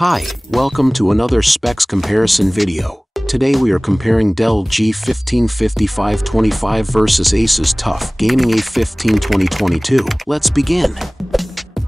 Hi, welcome to another specs comparison video. Today we are comparing Dell G155525 versus Asus TUF Gaming A15 2022. Let's begin.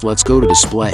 Let's go to display.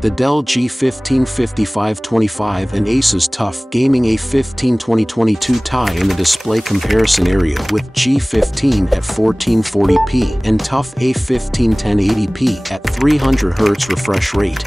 The Dell G155525 and Asus TUF Gaming A15 2022 tie in the display comparison area with G15 at 1440p and TUF A15 1080p at 300Hz refresh rate.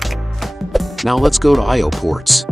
Now let's go to I.O. ports.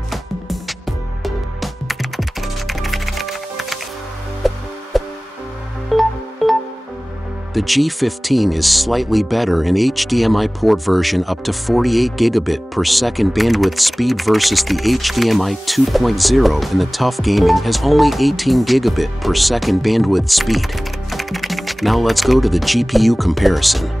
The G15 is slightly better in HDMI port version up to 48 gigabit per second bandwidth speed versus the HDMI 2.0 and the TUF Gaming has only 18 gigabit per second bandwidth speed. Now let's go to the GPU comparison.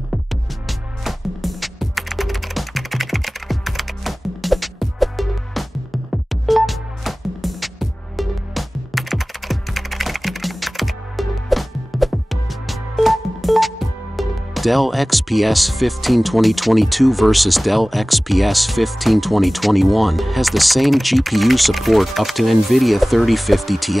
Dell XPS 15 2022 versus Dell XPS 15 2021 has the same GPU support up to NVIDIA 3050 Ti.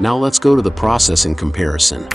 Now let's go to the processing comparison.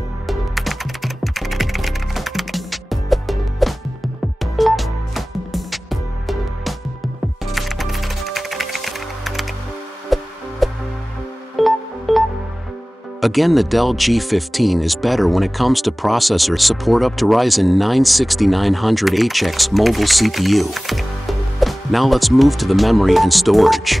Again the Dell G15 is better when it comes to processor support up to Ryzen 9 6900HX mobile CPU. Now let's move to the memory and storage.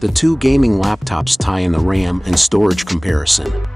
The two gaming laptops tie in the RAM and storage comparison.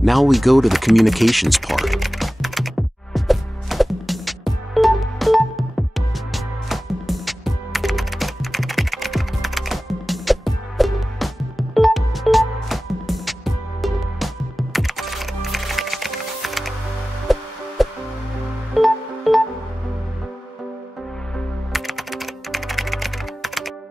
Now we go to the communications part.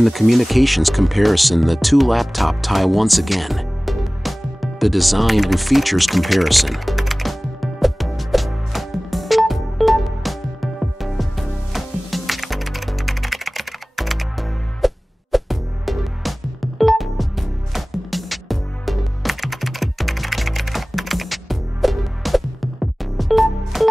In the communications comparison the two laptop tie once again. The design and features comparison.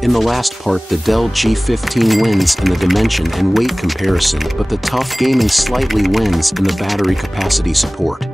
In the last part the Dell G15 wins in the dimension and weight comparison but the TUF Gaming slightly wins in the battery capacity support.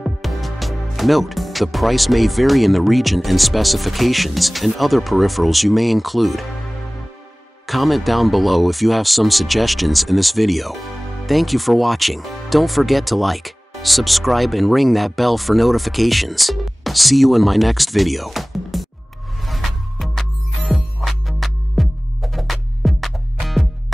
Note, the price may vary in the region and specifications and other peripherals you may include. Comment down below if you have some suggestions in this video. Thank you for watching. Don't forget to like, subscribe and ring that bell for notifications. See you in my next video.